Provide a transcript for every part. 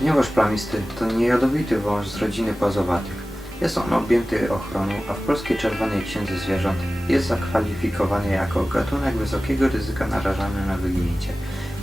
Gniewocz plamisty to niejadowity wąż z rodziny płazowatych. Jest on objęty ochroną, a w Polskiej Czerwonej Księdze Zwierząt jest zakwalifikowany jako gatunek wysokiego ryzyka narażany na wyginięcie.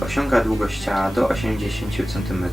Osiąga długość ciała do 80 cm.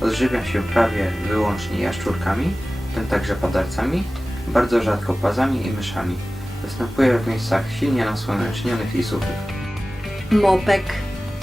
Odżywia się prawie wyłącznie jaszczurkami, w tym także padarcami, bardzo rzadko płazami i myszami. Występuje w miejscach silnie nasłonecznionych i suchych. Mopek.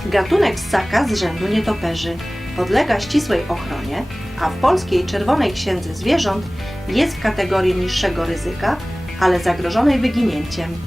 Gatunek ssaka z rzędu nietoperzy. Podlega ścisłej ochronie, a w polskiej Czerwonej Księdze Zwierząt jest w kategorii niższego ryzyka, ale zagrożonej wyginięciem.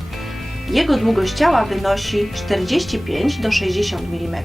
Jego długość ciała wynosi 45 do 60 mm,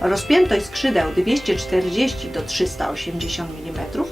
rozpiętość skrzydeł 240 do 380 mm,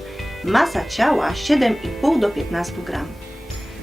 masa ciała 7,5 do 15 g.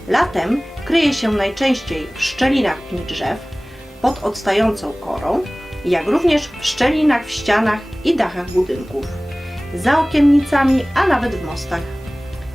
Latem kryje się najczęściej w szczelinach pni drzew, pod odstającą korą, jak również w szczelinach w ścianach i dachach budynków, za okiennicami, a nawet w mostach.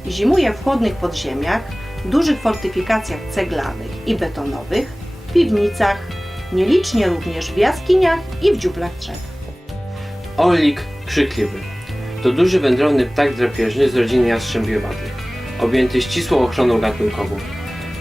Zimuje w chłodnych podziemiach, dużych fortyfikacjach ceglanych i betonowych, piwnicach, nielicznie również w jaskiniach i w dziuplach drzew. Orlik krzykliwy. To duży wędrowny ptak drapieżny z rodziny jastrzębiowatych, objęty ścisłą ochroną gatunkową.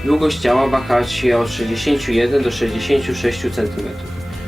Długość ciała waha się od 61 do 66 cm.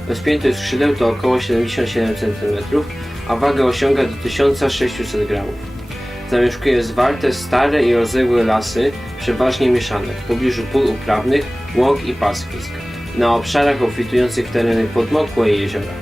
Rozpiętość skrzydeł to około 77 cm, a wagę osiąga do 1600 g. Zamieszkuje zwarte, stare i rozległe lasy, przeważnie mieszane, w pobliżu pól uprawnych, łąk i pastwisk, na obszarach obfitujących w tereny podmokłe i jeziora.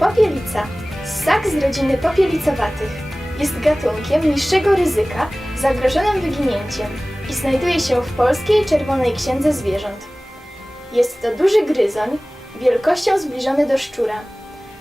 Popielica. Ssak z rodziny popielicowatych. Jest gatunkiem niższego ryzyka, zagrożonym wyginięciem i znajduje się w Polskiej Czerwonej Księdze Zwierząt. Jest to duży gryzoń, wielkością zbliżony do szczura.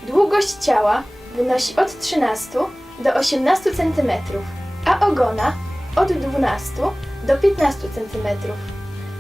Długość ciała wynosi od 13 do 18 cm, a ogona od 12 do 15 cm.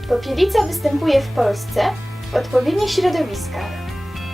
Popielica występuje w Polsce w odpowiednich środowiskach.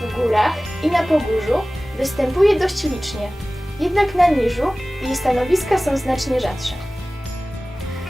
W górach i na pogórzu występuje dość licznie, jednak na niżu jej stanowiska są znacznie rzadsze.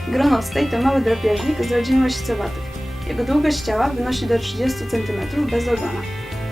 Gronostej to mały drapieżnik z rodziny łasicowatych. Jego długość ciała wynosi do 30 cm bez ogona.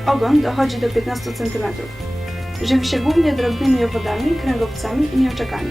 Ogon dochodzi do 15 cm. Żywi się głównie drobnymi owodami, kręgowcami i mięczakami.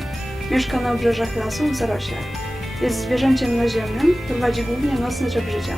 Mieszka na obrzeżach lasów w zaroślach. Jest zwierzęciem naziemnym, prowadzi głównie nocny tryb życia.